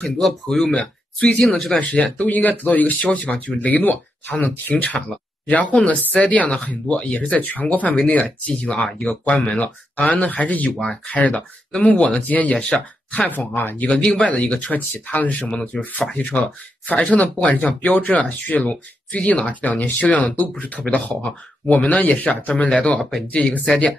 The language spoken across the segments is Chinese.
很多朋友们最近的这段时间都应该得到一个消息吧，就是雷诺它呢停产了。然后呢，四 S 店呢很多也是在全国范围内啊进行了啊一个关门了。当然呢还是有啊开着的。那么我呢今天也是探访啊一个另外的一个车企，它是什么呢？就是法系车了。法系车呢，不管是像标致啊、雪铁龙，最近呢啊这两年销量呢都不是特别的好哈。我们呢也是啊专门来到了本地一个四 S 店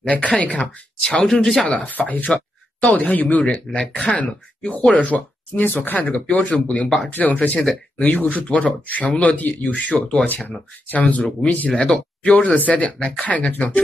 来看一看强城之下的法系车到底还有没有人来看呢？又或者说。今天所看这个标致的五零八这辆车现在能优惠出多少？全部落地又需要多少钱呢？下面组织我们一起来到标致的四 S 店来看一看这辆车。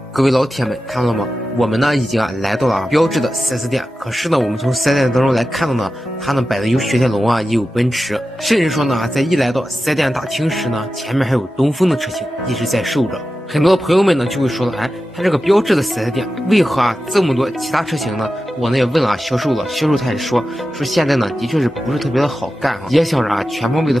各位老铁们，看到了吗？我们呢已经啊来到了标志的 4S 店，可是呢，我们从 4S 店当中来看到呢，它呢摆的有雪铁龙啊，也有奔驰，甚至说呢，在一来到 4S 店大厅时呢，前面还有东风的车型一直在售着。很多朋友们呢就会说了，哎，他这个标致的四 S 店为何啊这么多其他车型呢？我呢也问了啊销售了，销售他也说说现在呢的确是不是特别的好干啊，也想着啊全方位的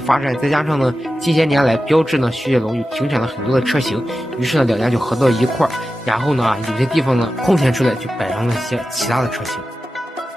发展，再加上呢近些年来标致呢雪铁龙又停产了很多的车型，于是呢两家就合到一块儿，然后呢有些地方呢空闲出来就摆上了一些其他的车型。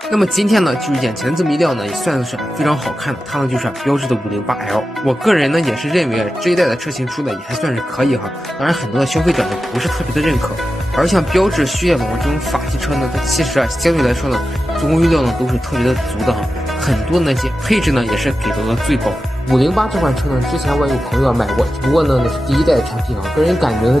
那么今天呢，就是眼前的这么一辆呢，也算是非常好看的，它呢就是标致的五零八 L。我个人呢也是认为啊这一代的车型出的也还算是可以哈。当然很多的消费者呢不是特别的认可。而像标致、雪铁龙这种法系车呢，它其实啊相对来说呢，做工用料呢都是特别的足的哈。很多那些配置呢也是给到了最高。五零八这款车呢，之前我也有朋友买过，只不过呢那是第一代的产品啊，个人感觉呢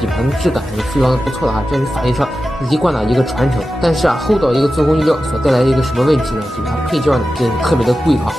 底盘的质感还是非常的不错的啊，这是法系车一贯的一个传承。但是啊后导一个做工用料所带来的一个什么问题呢？就是它配件呢真的特别的贵哈。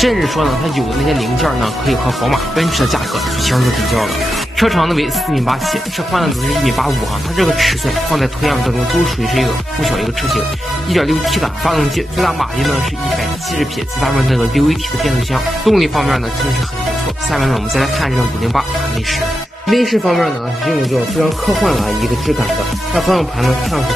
甚至说呢，它有的那些零件呢，可以和宝马、奔驰的价格去相比较了。车长呢为四米八七，车宽呢则是一米八五啊。它这个尺寸放在同样当中都属于是一个不小一个车型。一点六 T 的发动机，最大马力呢是一百七十匹，再加上那个六 AT 的变速箱，动力方面呢真的是很不错。下面呢我们再来看这个五零八内饰。内饰方面呢是用这种非常科幻的一个质感的，它方向盘呢看上去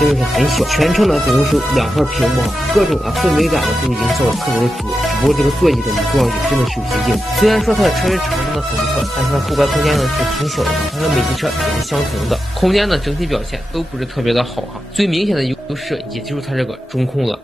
真的是很小，全车呢总共是有两块屏幕，各种啊氛围感呢都已经做的特别的足，只不过这个座椅的坐上去真的是有些硬。虽然说它的车身长度呢很不错，但是它后排空间呢是挺小的，它和美系车也是相同的，空间呢整体表现都不是特别的好哈。最明显的优势也就是它这个中控了。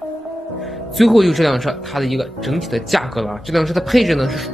最后就这辆车它的一个整体的价格了，这辆车的配置呢是。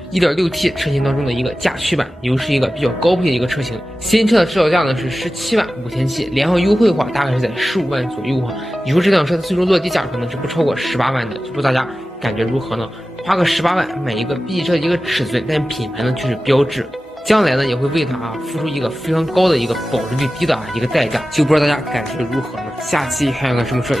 一点六 T 车型当中的一个驾驱版，又是一个比较高配的一个车型。新车的指导价呢是十七万五千七，联行优惠的话大概是在十五万左右哈。你说这辆车的最终落地价可能是不超过十八万的，就不知道大家感觉如何呢？花个十八万买一个 B 级车的一个尺寸，但品牌呢却是标志，将来呢也会为它啊付出一个非常高的一个保值率低的啊一个代价，就不知道大家感觉如何呢？下期还有个什么车也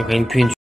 欢迎推荐。